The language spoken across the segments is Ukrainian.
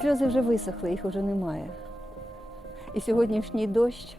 Сльози вже висохли, їх вже немає. І сьогоднішній дощ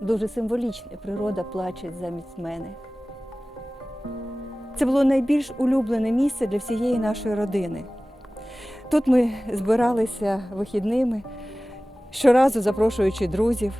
дуже символічний. Природа плаче замість мене. Це було найбільш улюблене місце для всієї нашої родини. Тут ми збиралися вихідними, щоразу запрошуючи друзів.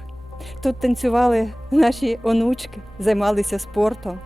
Тут танцювали наші онучки, займалися спортом.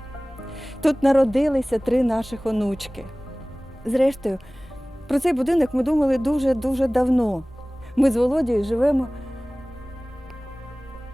Тут народилися три наших онучки. Зрештою, про цей будинок ми думали дуже-дуже давно. Ми з Володією живемо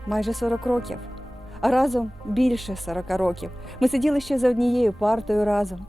майже 40 років, а разом більше 40 років. Ми сиділи ще за однією партою разом.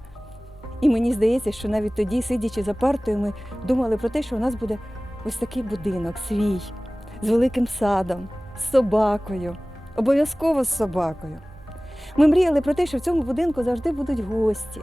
І мені здається, що навіть тоді, сидячи за партою, ми думали про те, що у нас буде ось такий будинок свій, з великим садом, з собакою, обов'язково з собакою. Ми мріяли про те, що в цьому будинку завжди будуть гості.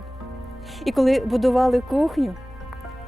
І коли будували кухню,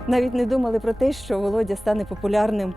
навіть не думали про те, що Володя стане популярним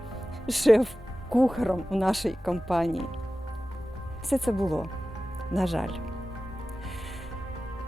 шеф-кухаром у нашій компанії. Все це було, на жаль.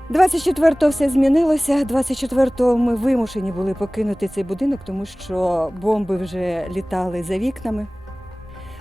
24-го все змінилося. 24-го ми вимушені були покинути цей будинок, тому що бомби вже літали за вікнами.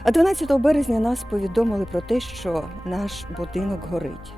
А 12 березня нас повідомили про те, що наш будинок горить.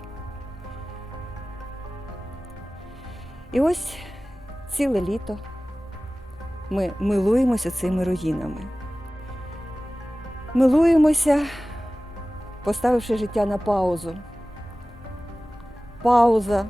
І ось ціле літо ми милуємося цими руїнами. Милуємося, поставивши життя на паузу. Пауза,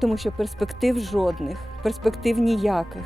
тому що перспектив жодних, перспектив ніяких.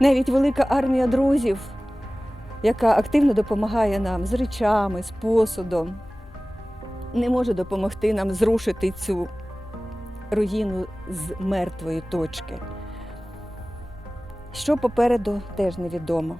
Навіть велика армія друзів, яка активно допомагає нам з речами, з посудом, не може допомогти нам зрушити цю руїну з мертвої точки. Що попереду, теж невідомо.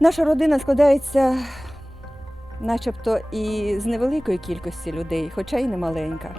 Наша родина складається начебто і з невеликої кількості людей, хоча й не маленька.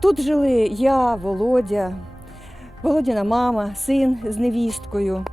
Тут жили я, Володя, Володіна мама, син з невісткою,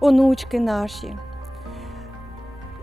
онучки наші.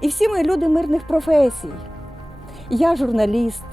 І всі ми люди мирних професій. Я журналіст,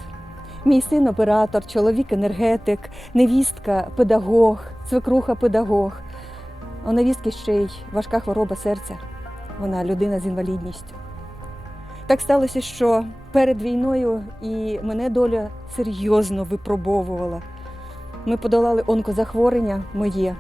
мій син оператор, чоловік енергетик, невістка педагог, свекруха педагог. У невістки ще й важка хвороба серця. Вона людина з інвалідністю. Так сталося, що перед війною і мене доля серйозно випробовувала. Ми подолали онкозахворювання моє,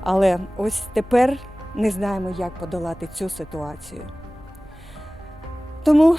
але ось тепер не знаємо, як подолати цю ситуацію. Тому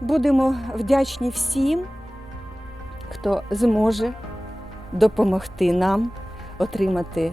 будемо вдячні всім, хто зможе допомогти нам отримати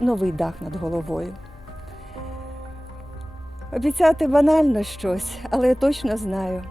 новий дах над головою. Обіцяти банально щось, але я точно знаю,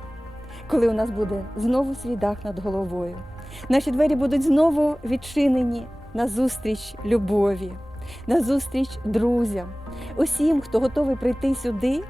коли у нас буде знову свій дах над головою. Наші двері будуть знову відчинені на зустріч любові, на зустріч друзям, усім, хто готовий прийти сюди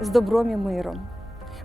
з добром і миром.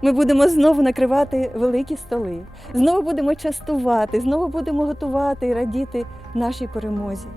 Ми будемо знову накривати великі столи, знову будемо частувати, знову будемо готувати і радіти нашій перемозі.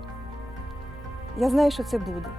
Я знаю, що це буде,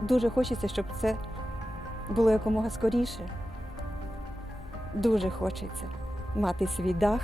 дуже хочеться, щоб це було якомога скоріше. Дуже хочеться мати свій дах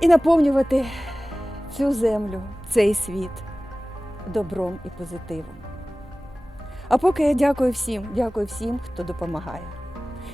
і наповнювати цю землю, цей світ добром і позитивом. А поки я дякую всім, дякую всім, хто допомагає.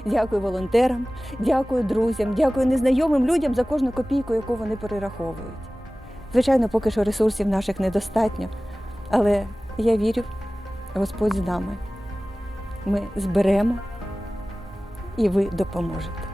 Дякую волонтерам, дякую друзям, дякую незнайомим людям за кожну копійку, яку вони перераховують. Звичайно, поки що ресурсів наших недостатньо, але я вірю, Господь з нами. Ми зберемо і ви допоможете.